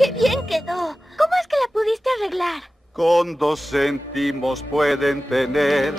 ¡Qué bien quedó! ¿Cómo es que la pudiste arreglar? Con dos céntimos pueden tener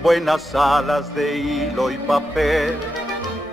buenas alas de hilo y papel.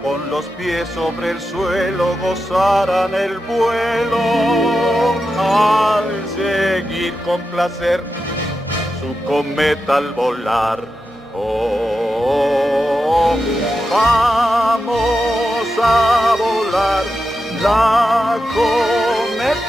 Con los pies sobre el suelo gozarán el vuelo al seguir con placer su cometa al volar. Oh, vamos a volar la cometa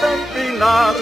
empinar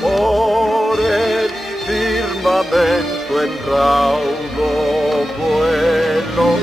por el firmamento en raudo vuelo.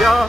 Ya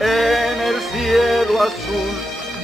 en el cielo azul,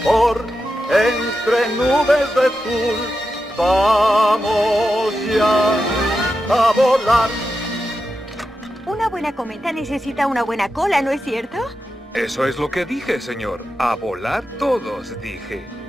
por entre nubes de tul, vamos ya a volar. Una buena cometa necesita una buena cola, ¿no es cierto? Eso es lo que dije, señor. A volar todos, dije.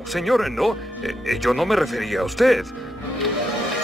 No, señor, no. Eh, eh, yo no me refería a usted.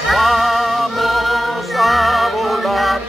Vamos a volar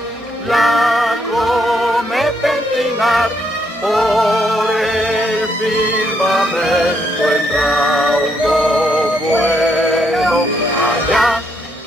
la cometa empinar por el firmamento en raudo vuelo. Allá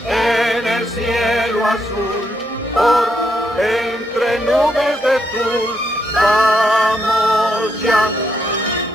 en el cielo azul, por entre nubes de tul, vamos ya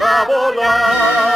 a volar.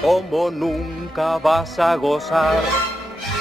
Como nunca vas a gozar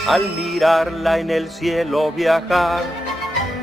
al mirarla en el cielo viajar.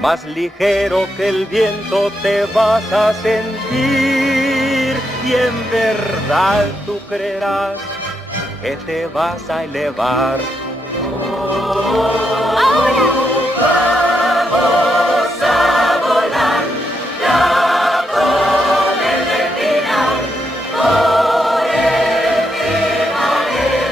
Más ligero que el viento te vas a sentir y en verdad tú creerás que te vas a elevar.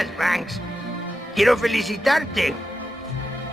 Estás, Banks. Quiero felicitarte.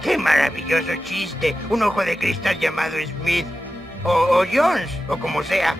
Qué maravilloso chiste. Un ojo de cristal llamado Smith. O, o Jones, o como sea.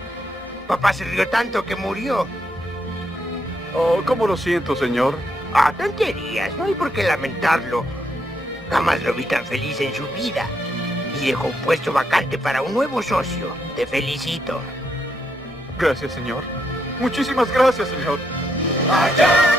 Papá se rió tanto que murió. Oh, ¿Cómo lo siento, señor? Ah, tonterías. No hay por qué lamentarlo. Jamás lo vi tan feliz en su vida. Y dejó un puesto vacante para un nuevo socio. Te felicito. Gracias, señor. Muchísimas gracias, señor. Allá